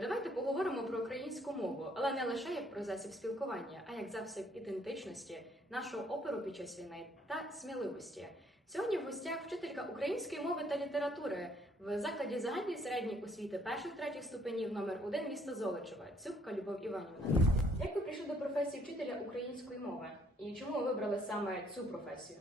давайте поговоримо про українську мову, але не лише як про засіб спілкування, а як засіб ідентичності, нашого оперу під час війни та сміливості. Сьогодні в гостях вчителька української мови та літератури в закладі загальної середньої освіти перших третіх ступенів номер 1 міста Золочева, Цюбка Любов Іванівна. Як ви прийшли до професії вчителя української мови? І чому ви вибрали саме цю професію?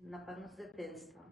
Напевно, з дитинства.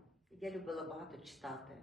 Я любила багато читати.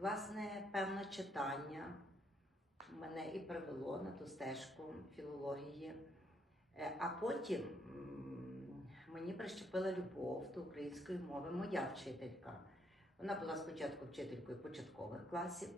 Власне, певне читання мене і привело на ту стежку філології. Е, а потім мені прищепила любов до української мови моя вчителька. Вона була спочатку вчителькою початкових класів,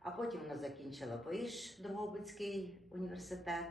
а потім вона закінчила Виш Дрогобицький університет.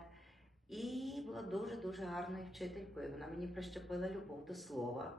І була дуже-дуже гарною вчителькою. Вона мені прищепила любов до слова.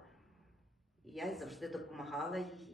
І я завжди допомагала їй,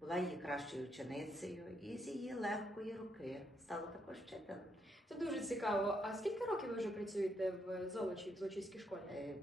була її кращою ученицею, і з її легкої руки стала також вчителем. Це дуже цікаво. А скільки років ви вже працюєте в Золочі, в Золочівській школі? Е,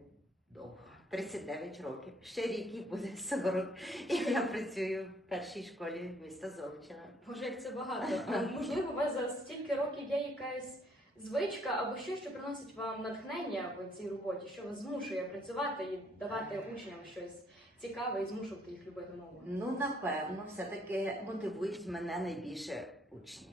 Довго, 39 років. Ще рік і буде 40. І я працюю в першій школі міста Золочева. Боже, як це багато. А можливо, у вас за стільки років є якась звичка або щось, що приносить вам натхнення в цій роботі, що вас змушує працювати і давати учням щось цікаве і змушувати їх любити мову. Ну, напевно, все-таки мотивують мене найбільше учні.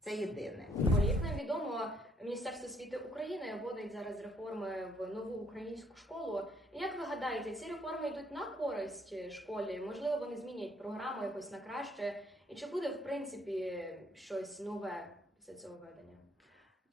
Це єдине. Бо як нам відомо, Міністерство освіти України вводить зараз реформи в нову українську школу. Як ви гадаєте, ці реформи йдуть на користь школі? Можливо, вони змінять програму якось на краще? І чи буде в принципі щось нове після цього введення?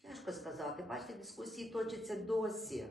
Тяжко сказати. Бачите, дискусії точаться досі.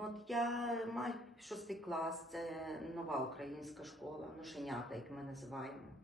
Ну, от я маю шостий клас, це нова українська школа, ношенята, як ми називаємо.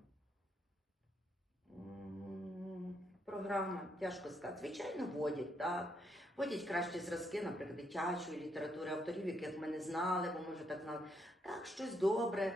Програма, тяжко сказати. Звичайно, вводять, так. Вводять кращі зразки, наприклад, дитячої літератури, авторів, яких ми не знали, бо ми вже так знали. Так, щось добре.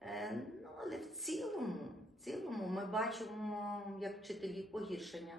Е, Ну, але в цілому, в цілому ми бачимо, як вчителі погіршення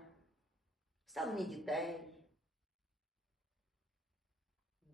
ставлення дітей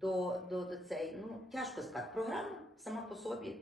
до, до, до цей. Ну, тяжко сказати. Програма сама по собі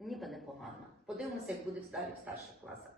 ніби непогана. Подивимося, як буде далі в старших класах.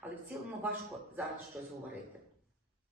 Але в цілому важко зараз щось говорити.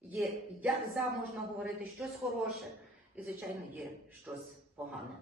Є як за можна говорити щось хороше, і, звичайно, є щось погане.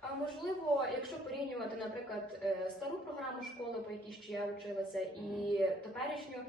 А можливо, якщо порівнювати, наприклад, е, стару програму школи, по якій ще я вчилася, і теперішню,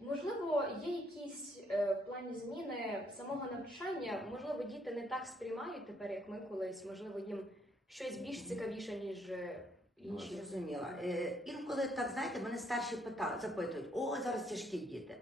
можливо, є якісь е, в плані зміни самого навчання, можливо, діти не так сприймають тепер, як ми колись, можливо, їм щось більш цікавіше, ніж е, інші. зрозуміла. Е, інколи так, знаєте, мене старші питають, запитують, о, зараз тяжкі діти.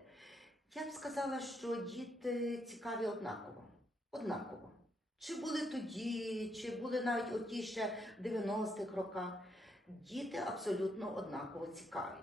Я б сказала, що діти цікаві однаково. Однаково. Чи були тоді, чи були навіть оті ще в 90-х роках. Діти абсолютно однаково цікаві.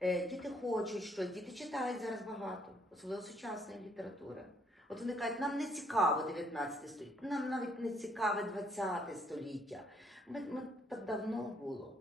Е, діти хочуть щось, діти читають зараз багато, особливо сучасної літератури. От вони кажуть, нам не цікаво 19 століття, нам навіть не цікаве 20 століття. Ми, ми так давно було.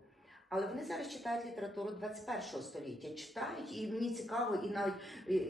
Але вони зараз читають літературу 21 століття, читають, і мені цікаво, і навіть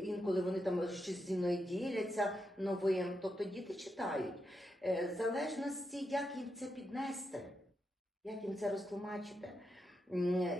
інколи вони там щось зі мною діляться новим. Тобто діти читають. Е, В залежності, як їм це піднести, як їм це розтлумачити.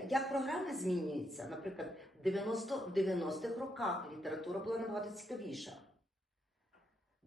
Як програми змінюються, наприклад, в 90-х роках література була набагато цікавіша.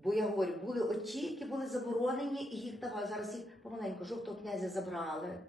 Бо я говорю, були оті, які були заборонені, і їх давали. Зараз їх помаленьку жовтого князя забрали.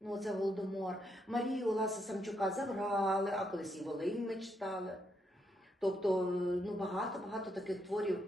Ну, це Володимир. Марію Оласа Самчука забрали, а колись і Волинь ми читали. Тобто, ну, багато-багато таких творів,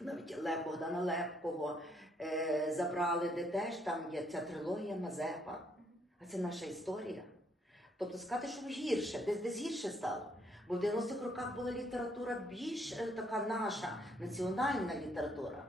навіть Лев Богдана Лепкого е, забрали, де теж там є ця трилогія Мазепа. А це наша історія. Тобто сказати, що гірше, десь десь гірше стало. Бо в 90-х роках була література більш е, така наша, національна література,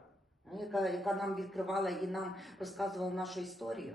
ну, яка, яка нам відкривала і нам розказувала нашу історію.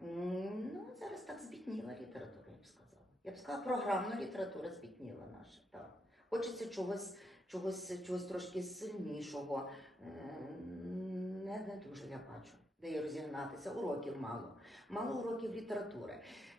Ну, зараз так збітніла література, я б сказала. Я б сказала, програмна література збітніла наша. Так. Хочеться чогось, чогось, чогось трошки сильнішого. Не, не дуже я бачу, де є розігнатися. Уроків мало. Мало уроків літератури.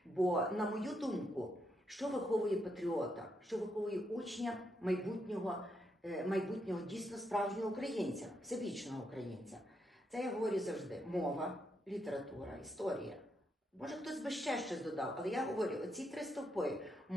Бо, на мою думку, що виховує патріота, що виховує учня майбутнього, е, майбутнього дійсно справжнього українця, всебічного українця. Це я говорю завжди: мова, література, історія. Може, хтось би ще щось додав, але я говорю, оці три стовпи